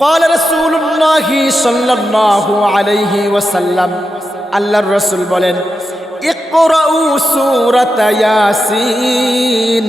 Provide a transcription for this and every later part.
قال رسول الله صلى الله عليه وسلم আল্লাহর রসুল বলেন ইকরাউ সূরাত ইয়াসিন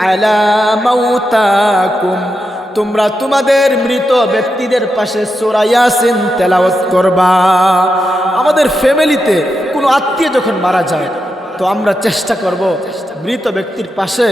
আলা মাউতাকুম তোমরা তোমাদের মৃত ব্যক্তিদের পাশে সূরা ইয়াসিন তেলাওয়াত করবা আমাদের ফ্যামিলিতে কোনো আত্মীয় যখন মারা যায় তো আমরা চেষ্টা করব মৃত ব্যক্তির পাশে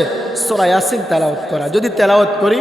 সূরা ইয়াসিন তেলাওয়াত করা যদি তেলাওয়াত করি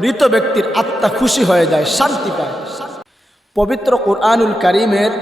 মৃত ব্যক্তির আত্মা খুশি হয়ে যায়, শান্তি পায়। পবিত্র কোরআনুল কারিমের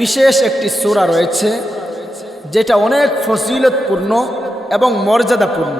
বিশেষ একটি সূরা রয়েছে, যেটা অনেক ফজিলতপূর্ণ এবং মর্যাদাপূর্ণ।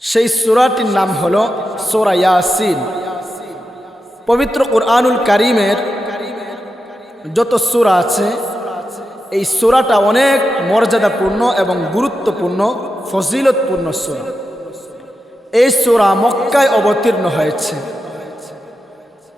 সেই সূরাটির নাম হল সোরা ইয়াসিন। পবিত্র কোরআনুল কারিমের যত সূরা আছে, এই সূরাটা অনেক মর্যাদাপূর্ণ এবং গুরুত্বপূর্ণ, ফজিলতপূর্ণ সূরা। এই সূরা মক্কায় অবতীর্ণ হয়েছে।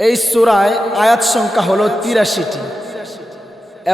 এই সূরায় আয়াত সংখ্যা হলো তিরাশিটি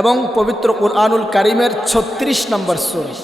এবং পবিত্র কোরআনুল কারিমের ছত্রিশ নম্বর সূরা।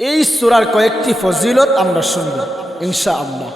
এই সূরার কয়েকটি ফজিলত আমরা শুনব ইনশা আল্লাহ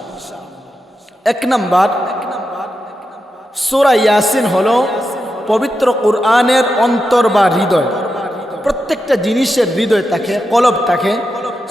এক নম্বর, সূরা ইয়াসিন হল পবিত্র কোরআনের অন্তর বা হৃদয়। প্রত্যেকটা জিনিসের হৃদয় থাকে, কলব থাকে।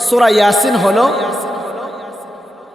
সূরা ইয়াসিন হলো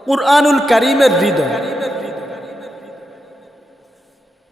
কুরআনুল করিমের হৃদয়।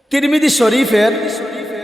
তিরমিদি শরীফের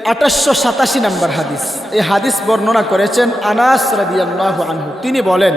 আঠাশশো সাতাশি নম্বর হাদিস। এই হাদিস বর্ণনা করেছেন আনাস রাদিয়াল্লাহু আনহু। তিনি বলেন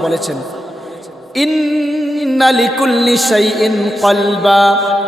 বলেছেন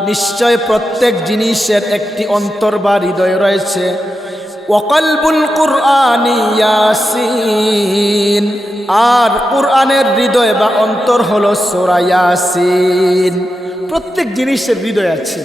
নিশ্চয় প্রত্যেক জিনিসের একটি অন্তর বা হৃদয় রয়েছে। আর কোরআনের হৃদয় বা অন্তর হলো সোরা ইয়াসিন। প্রত্যেক জিনিসের হৃদয় আছে।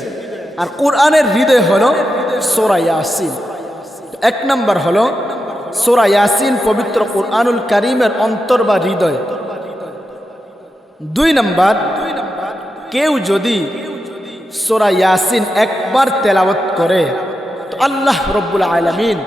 আর কোরআনের হৃদয় হলো সোরা ইয়াসিন। এক নম্বর হলো সোরা ইয়াসিন পবিত্র কোরআনুল কারিমের অন্তর বা হৃদয়। দুই নম্বর, কেউ যদি সোরা ইয়াসিন একবার তেলাওয়াত করে, তো আল্লাহ রব্বুল আলমিন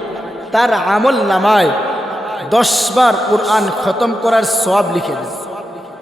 তার আমল নামায় দশবার কোরআন খতম করার সব লিখে দেন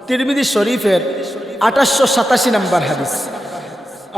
তিরমিদি শরীফের আঠাশশো সাতাশি নম্বর হাদিস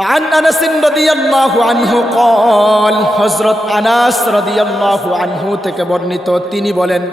عن أنس رضي الله عنه قال হযরত আনাস রাদিয়াল্লাহু আনহু থেকে বর্ণিত তিনি বলেন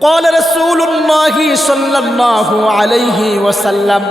قال رسول الله صلى الله عليه وسلم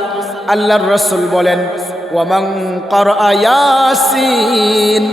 আল্লাহর রাসূল বলেন ওয়ামান ক্বারা ইয়াসিন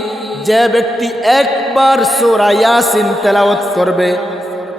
যে ব্যক্তি একবার সূরা ইয়াসিন তেলাওয়াত করবে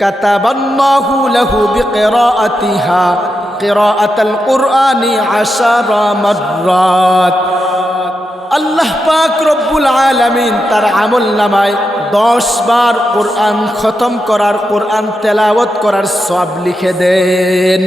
কাতাবাল্লাহু লাহু বিকিরাআতিহা। কিরাআতাল কুরআনি আশারা মাররাত। আল্লাহ পাক রব্বুল আলামিন তার আমল নামায় দশ বার কোরআন খতম করার, কোরআন তেলাওয়াত করার সব লিখে দেন।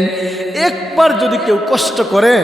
একবার যদি কেউ কষ্ট করে,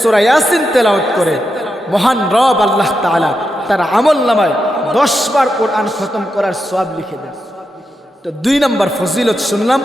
সোরা ইয়াসিন তেলাওয়াত করে, মহান রব আল্লাহ তালা তার আমল নামায় দশ বার কোরআন খতম করার সব লিখে দেন। তো দুই নম্বর ফজিলত শুনলাম,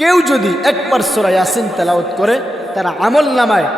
কেউ যদি একবার সোরা ইয়াসিন তেলাওয়াত করে, তার আমল নামায়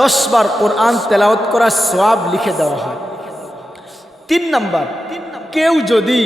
দশ বার কোরআন তেলাওয়াত করার সব লিখে দেওয়া হয়। তিন নম্বর, কেউ যদি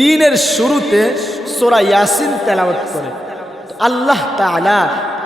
দিনের শুরুতে সোরা ইয়াসিন তেলাওয়াত করে আল্লাহ তাআলা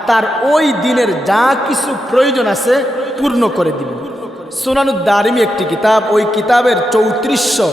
তার ওই দিনের যা কিছু প্রয়োজন আছে পূর্ণ করে দিবেন। সোনানুদ দারিমি একটি কিতাব, ওই কিতাবের চৌত্রিশশো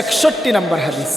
একষট্টি নম্বর হাদিস।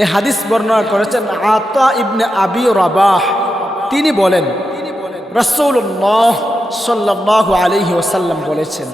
এই হাদিস বর্ণনা করেছেন আতা ইবনে আবি রাবাহ। তিনি বলেন রসৌল্লাহ সাল্লাহ আলহি ওসাল্লাম বলেছেন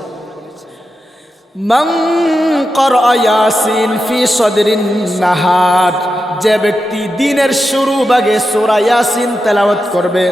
যে ব্যক্তি দিনের শুরু ভাগে সোরা ইয়াসিন তেলাওয়াত করবে,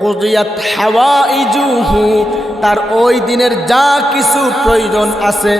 কুদিয়াত হাওয়াইজুহু, তার ওই দিনের যা কিছু প্রয়োজন আছে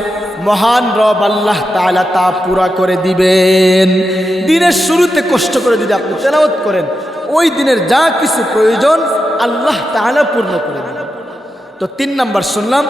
মহান রব আল্লাহ তাআলা তা পুরা করে দিবেন। দিনের শুরুতে কষ্ট করে যদি আপনি তেলাওয়াত করেন, ওই দিনের যা কিছু প্রয়োজন আল্লাহ তাআলা পূর্ণ করে দিবেন। তো তিন নাম্বার শুনলাম,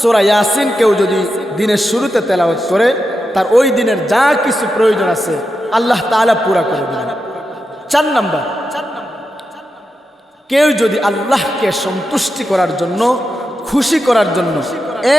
সোরা ইয়াসিন কেউ যদি দিনের শুরুতে তেলাওয়াত করে, তার ওই দিনের যা কিছু প্রয়োজন আছে আল্লাহ তাআলা পুরা করে দিবেন। চার নাম্বার, কেউ যদি আল্লাহকে সন্তুষ্টি করার জন্য, খুশি করার জন্য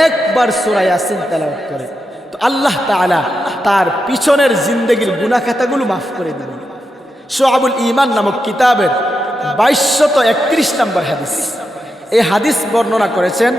একবার সোরা ইয়াসিন তেলাওয়াত করে, তো আল্লাহ তাআলা তার পিছনের জিন্দগির গুনাহ খাতাগুলো মাফ করে দিবেন। সোহাবুল ইমান নামক কিতাবের বাইশশত একত্রিশ নম্বর হাদিস। এই হাদিস বর্ণনা করেছেন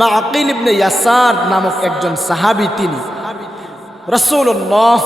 মা আকিল ইবনে ইয়াসার নামক একজন সাহাবি তিনি। রসুল্লাহ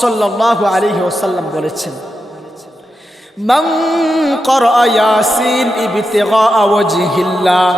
সাল্লাহ আলাইহি ওসাল্লাম বলেছেন, মান করা ইয়াসিন ইবতিগা ওয়াজহিল্লাহ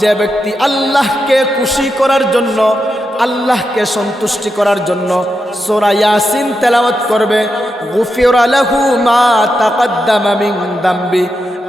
যে ব্যক্তি আল্লাহকে খুশি করার জন্য, আল্লাহকে সন্তুষ্টি করার জন্য সূরা ইয়াসিন তেলাওয়াত করবে, গুফিরা লাহু মা তাকাদ্দামা মিন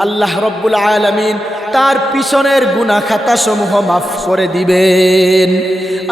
আল্লাহ রব্বুল আলামিন তার পিছনের গুনাহ খাতা সমূহ মাফ করে দিবেন।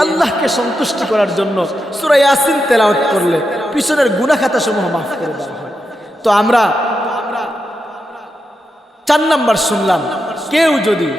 আল্লাহকে সন্তুষ্টি করার জন্য সূরা ইয়াসিন তেলাওয়াত করলে পিছনের গুনাহ খাতা সমূহ মাফ করে দেওয়া হয়। তো আমরা চার নাম্বার শুনলাম, কেউ যদি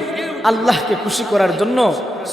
আল্লাহকে খুশি করার জন্য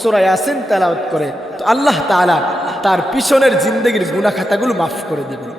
সোরা ইয়াসিন তেলাওয়াত করে, তো আল্লাহ তাআলা তার পিছনের জিন্দগির গুনাহ খাতাগুলো মাফ করে দিবেন।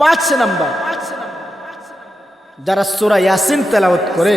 পাঁচ নাম্বার, যারা সোরা ইয়াসিন তেলাওয়াত করে,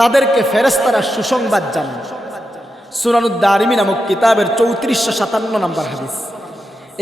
তাদেরকে ফেরেশতারা সুসংবাদ জানান। সুরানুদ্দারিমি নামক কিতাবের চৌত্রিশশো সাতান্ন নম্বর হাদিস।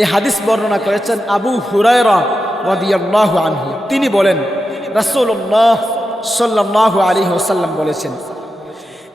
এই হাদিস বর্ণনা করেছেন আবু হুরায়রা আনহু। তিনি বলেন, রাসূলুল্লাহ সাল্লাল্লাহু আলাইহি ওয়াসাল্লাম বলেছেন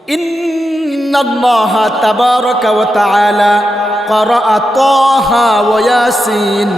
ইন্নাল্লাহ তাবারাকা ওয়া তাআলা قرأ طه وياسين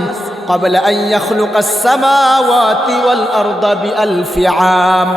قبل أن يخلق السماوات والأرض بألف عام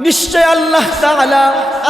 নিশ্চয় আল্লাহ তাআলা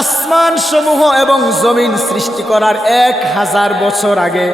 আসমান সমূহ এবং জমিন সৃষ্টি করার এক হাজার বছর আগে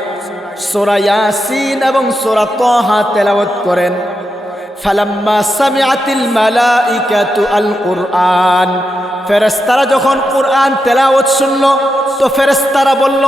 সোরা ইয়াসিন এবং সোরা তহা তেলাওয়াত করেন ফালাম্মা সামিআতিল মালাইকাতু আল কুরআন ফেরেশতারা যখন কুরআন তেলাওয়াত শুনল, তো ফেরেশতারা বলল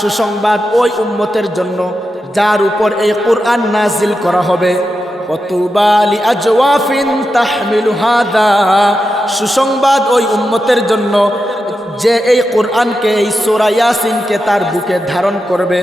সুসংবাদ ওই উম্মতের জন্য, যার উপর এই কুরআন নাজিল করা হবে। সুসংবাদ ওই উম্মতের জন্য, যে এই কোরআনকে, এই সোরা ইয়াসিনকে তার বুকে ধারণ করবে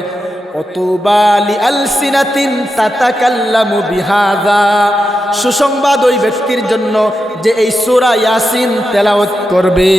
সুসংবাদ ওই ব্যক্তির জন্য যে এই সোরা ইয়াসিন তেলাওয়াত করবে।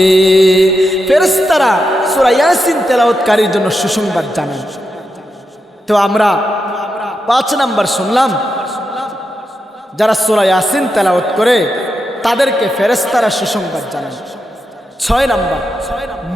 ফেরেশতারা সোরা ইয়াসিন তেলাওয়াতকারীর জন্য সুসংবাদ জানান। তো আমরা পাঁচ নাম্বার শুনলাম, যারা সোরা ইয়াসিন তেলাওয়াত করে, তাদেরকে ফেরেস্তারা সুসংবাদ জানান। ছয় নাম্বার,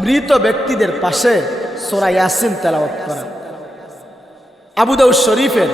মৃত ব্যক্তিদের পাশে সোরা ইয়াসিন তেলাওয়াত করা। আবুদাউ শরীফের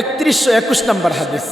একত্রিশশো একুশ নম্বর হাদিস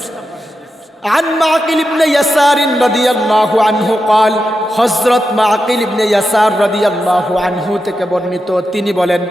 عن معقل بن يسار رضي الله عنه قال হযরত মাকিল ইবনে ইয়াসার রাদিয়াল্লাহু আনহু থেকে বর্ণিত তিনি বলেন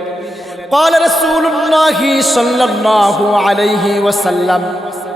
قال رسول الله صلى الله عليه وسلم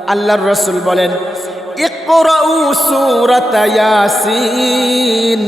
আল্লাহর রসুল বলেন ইকরাউ সূরাত ইয়াসিন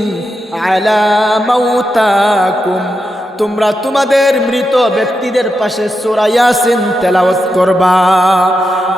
আলা মাউতাকুম তোমরা তোমাদের মৃত ব্যক্তিদের পাশে সূরা ইয়াসিন তেলাওয়াত করবা।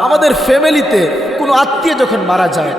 আমাদের ফ্যামিলিতে কোনো আত্মীয় যখন মারা যায়,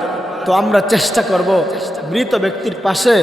তো আমরা চেষ্টা করব মৃত ব্যক্তির পাশে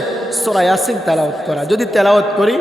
সূরা ইয়াসিন তেলাওয়াত করা। যদি তেলাওয়াত করি,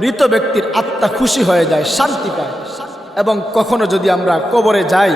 মৃত ব্যক্তির আত্মা খুশি হয়ে যায়, শান্তি পায়। এবং কখনো যদি আমরা কবরে যাই,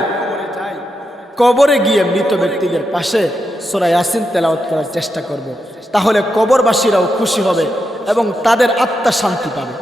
কবরে গিয়ে মৃত ব্যক্তিদের পাশে সোরা ইয়াসিন তেলাওয়াত করার চেষ্টা করব। তাহলে কবরবাসীরাও খুশি হবে এবং তাদের আত্মা শান্তি পাবে।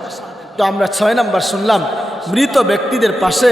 তো আমরা ছয় নাম্বার শুনলাম, মৃত ব্যক্তিদের পাশে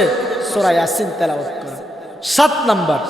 সোরাই ইয়াসিন তেলাওয়াত করা। সাত নাম্বার,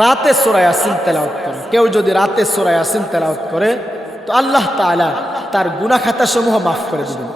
রাতে সোরা ইয়াসিন তেলাওয়াত করা। কেউ যদি রাতে সোরা ইয়াসিন তেলাওয়াত করে, তো আল্লাহ তাআলা তার গুনাখাতা সমূহ মাফ করে দিবেন।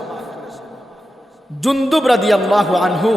জুন্দুব রাদিয়াল্লাহু আনহু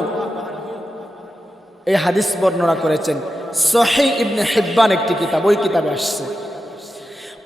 এই হাদিস বর্ণনা করেছেন সহি ইবনে হিব্বান একটি কিতাব, ওই কিতাবে আসছে।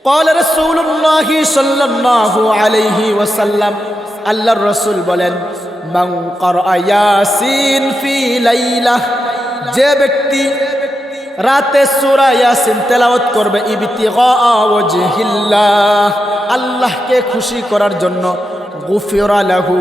قال رسول الله صلى الله عليه وسلم আল্লাহর রাসূল বলেন মান ক্বারা ইয়াসিন ফি লাইলা যে ব্যক্তি রাতে সূরা ইয়াসিন তেলাওয়াত করবে ইবতিগা ওয়াজহিল্লাহ আল্লাহকে খুশি করার জন্য গুফিরা লাহু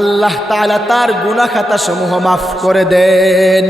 আল্লাহ তাআলা তার গুনাহ খাতা সমূহ মাফ করে দেন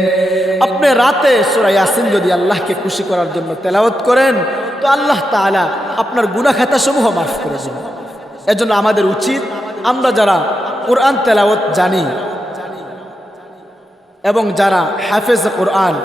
আপনি রাতে সূরা ইয়াসিন যদি আল্লাহকে খুশি করার জন্য তেলাওয়াত করেন তো আল্লাহ তাআলা আপনার গুনাহ খাতা সমূহ মাফ করে দেন এজন্য আমাদের উচিত আমরা যারা কোরআন তেলাওয়াত জানি এবং যারা হাফেজ কোরআন,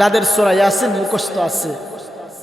যাদের সোরা ইয়াসিন মুখস্থ আছে,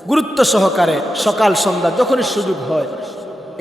গুরুত্ব সহকারে সকাল, সন্ধ্যা যখনই সুযোগ হয়,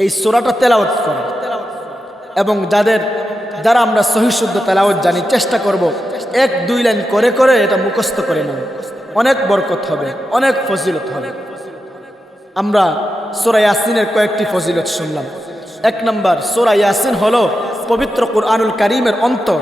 এই সোরাটা তেলাওয়াত করা এবং যাদের, যারা আমরা সহিশুদ্ধ তেলাওয়াত জানি, চেষ্টা করব এক দুই লাইন করে করে এটা মুখস্থ করে নেন অনেক বরকত হবে, অনেক ফজিলত হবে। আমরা সোরা ইয়াসিনের কয়েকটি ফজিলত শুনলাম। এক নম্বর, সোরা ইয়াসিন হলো পবিত্র কুরআনুল কারিমের অন্তর।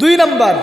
দুই নম্বর,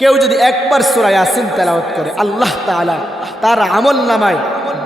কেউ যদি একবার সোরা ইয়াসিন তেলাওয়াত করে, আল্লাহ তাআলা তার আমল নামায়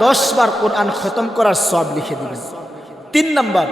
দশ বার কোরআন খতম করার সব লিখে দিবেন। তিন নম্বর,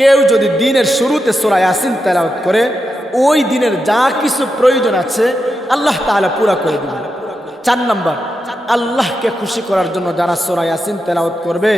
কেউ যদি দিনের শুরুতে সোরা ইয়াসিন তেলাওয়াত করে, ওই দিনের যা কিছু প্রয়োজন আছে আল্লাহ তাআলা পুরা করে দিবেন। চার নম্বর আল্লাহকে খুশি করার জন্য যারা সোরা ইয়াসিন তেলাওয়াত করবে,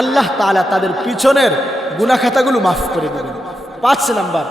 আল্লাহ তালা তাদের পিছনের গুনাখাতাগুলো মাফ করে দেবেন। পাঁচ নম্বর,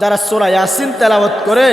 যারা সোরা ইয়াসিন তেলাওয়াত করে,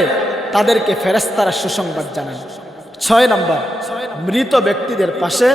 তাদেরকে ফেরেস্তারা সুসংবাদ জানান। ছয় নম্বর, মৃত ব্যক্তিদের পাশে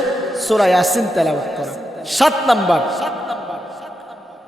সোরা ইয়াসিন তেলাওয়াত করা। সাত নম্বর,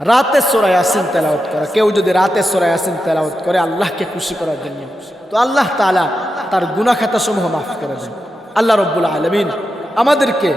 রাতে সোরা ইয়াসিন তেলাওয়াত করা। কেউ যদি রাতে সোরা ইয়াসিন তেলাওয়াত করে, আল্লাহকে খুশি করার জন্য। তো আল্লাহ তালা তার গুনাখাতা সমূহ মাফ করে দেন। আল্লাহ রব্বুল আলমিন আমাদেরকে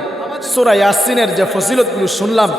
সোরা ইয়াসিনের যে ফজিলতগুলো শুনলাম,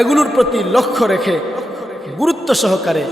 এগুলোর প্রতি লক্ষ্য রেখে গুরুত্ব সহকারে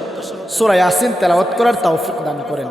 সোরা ইয়াসিন তেলাওয়াত করার তাও দান করেন।